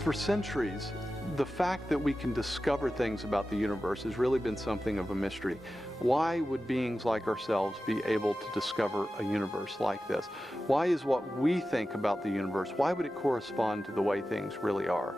For centuries, the fact that we can discover things about the universe has really been something of a mystery. Why would beings like ourselves be able to discover a universe like this? Why is what we think about the universe, why would it correspond to the way things really are?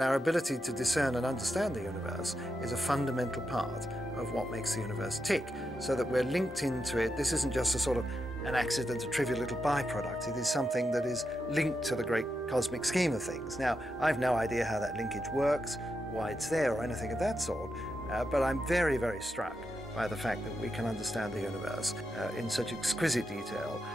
Our ability to discern and understand the universe is a fundamental part of what makes the universe tick, so that we're linked into it. This isn't just a sort of an accident, a trivial little byproduct. It is something that is linked to the great cosmic scheme of things. Now, I've no idea how that linkage works, why it's there, or anything of that sort, uh, but I'm very, very struck by the fact that we can understand the universe uh, in such exquisite detail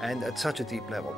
and at such a deep level.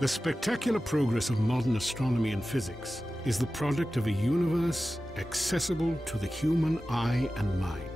The spectacular progress of modern astronomy and physics is the product of a universe accessible to the human eye and mind.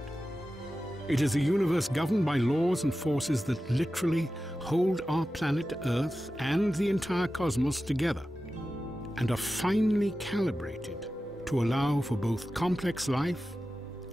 It is a universe governed by laws and forces that literally hold our planet Earth and the entire cosmos together, and are finely calibrated to allow for both complex life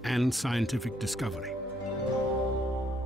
and scientific discovery.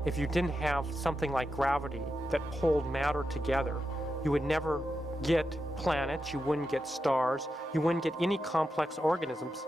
If you didn't have something like gravity that pulled matter together, you would never get planets, you wouldn't get stars, you wouldn't get any complex organisms.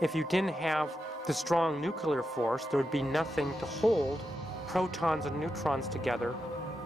If you didn't have the strong nuclear force, there would be nothing to hold protons and neutrons together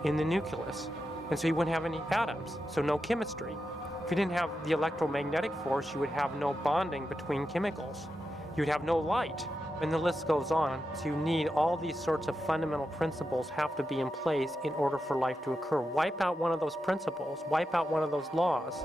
in the nucleus. And so you wouldn't have any atoms, so no chemistry. If you didn't have the electromagnetic force, you would have no bonding between chemicals. You would have no light. And the list goes on. So you need all these sorts of fundamental principles have to be in place in order for life to occur. Wipe out one of those principles, wipe out one of those laws,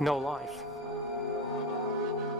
no life.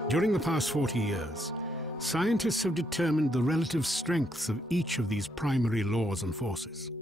During the past 40 years, scientists have determined the relative strengths of each of these primary laws and forces.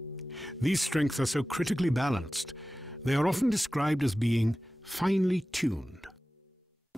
These strengths are so critically balanced, they are often described as being finely tuned.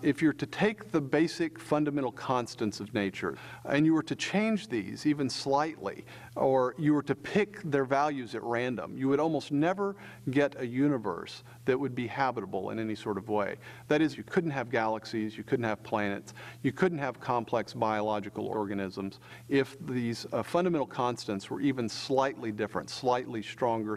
If you're to take the basic fundamental constants of nature and you were to change these even slightly, or you were to pick their values at random, you would almost never get a universe that would be habitable in any sort of way. That is, you couldn't have galaxies, you couldn't have planets, you couldn't have complex biological organisms if these uh, fundamental constants were even slightly different, slightly stronger,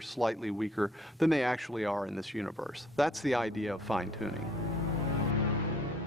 slightly weaker than they actually are in this universe. That's the idea of fine tuning.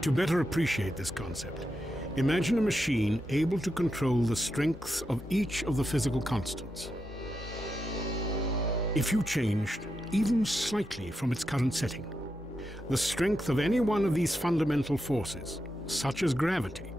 To better appreciate this concept, imagine a machine able to control the strengths of each of the physical constants. If you changed, even slightly from its current setting, the strength of any one of these fundamental forces, such as gravity,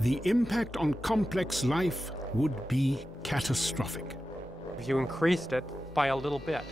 the impact on complex life would be catastrophic. If you increased it by a little bit,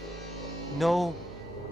no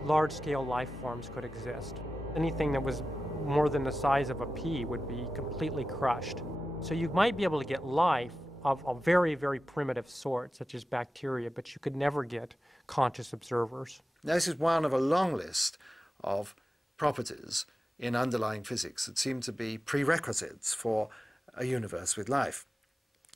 large-scale life forms could exist. Anything that was more than the size of a pea would be completely crushed. So you might be able to get life of a very, very primitive sort, such as bacteria, but you could never get conscious observers. Now, this is one of a long list of properties in underlying physics that seem to be prerequisites for a universe with life.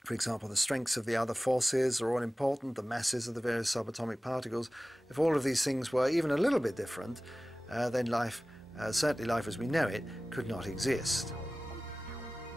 For example, the strengths of the other forces are all important, the masses of the various subatomic particles. If all of these things were even a little bit different, uh, then life uh, certainly life as we know it, could not exist.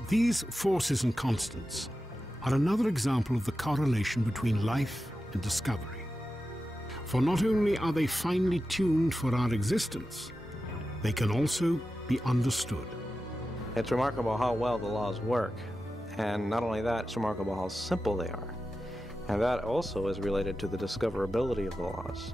These forces and constants are another example of the correlation between life and discovery. For not only are they finely tuned for our existence, they can also be understood. It's remarkable how well the laws work. And not only that, it's remarkable how simple they are. And that also is related to the discoverability of the laws.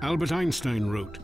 Albert Einstein wrote,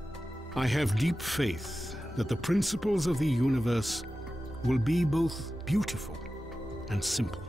I have deep faith that the principles of the universe will be both beautiful and simple.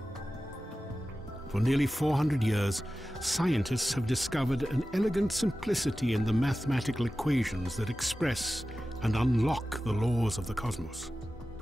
For nearly 400 years, scientists have discovered an elegant simplicity in the mathematical equations that express and unlock the laws of the cosmos.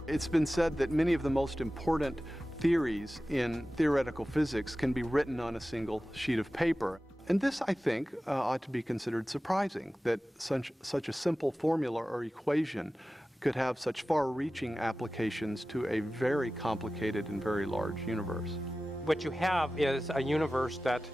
It's been said that many of the most important theories in theoretical physics can be written on a single sheet of paper. And this, I think, uh, ought to be considered surprising, that such, such a simple formula or equation could have such far-reaching applications to a very complicated and very large universe. What you have is a universe that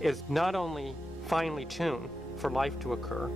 is not only finely tuned for life to occur,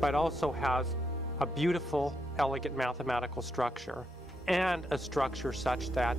but also has a beautiful, elegant mathematical structure and a structure such that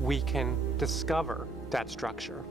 we can discover that structure.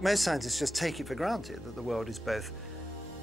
Most scientists just take it for granted that the world is both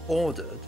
ordered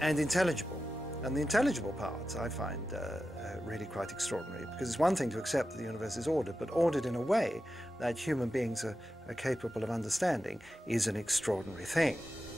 and intelligible. And the intelligible part I find uh, uh, really quite extraordinary because it's one thing to accept that the universe is ordered, but ordered in a way that human beings are, are capable of understanding is an extraordinary thing.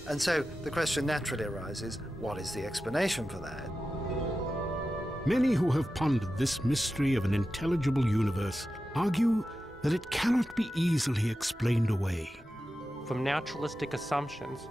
And so the question naturally arises what is the explanation for that? Many who have pondered this mystery of an intelligible universe argue that it cannot be easily explained away. From naturalistic assumptions,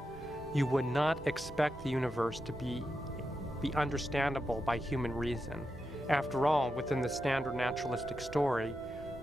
you would not expect the universe to be, be understandable by human reason. After all, within the standard naturalistic story,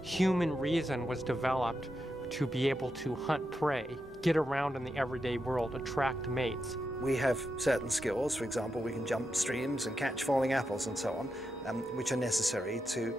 human reason was developed to be able to hunt prey, get around in the everyday world, attract mates. We have certain skills, for example, we can jump streams and catch falling apples and so on, um, which are necessary to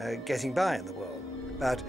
uh, getting by in the world. But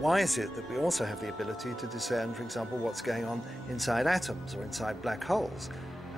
why is it that we also have the ability to discern, for example, what's going on inside atoms or inside black holes?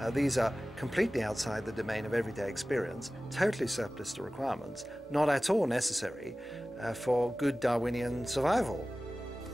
Uh, these are completely outside the domain of everyday experience, totally surplus to requirements, not at all necessary uh, for good Darwinian survival.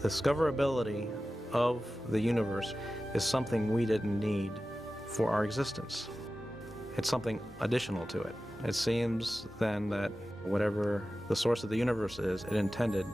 The discoverability of the universe is something we didn't need for our existence. It's something additional to it. It seems then that whatever the source of the universe is, it intended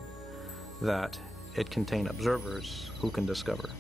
that it contain observers who can discover.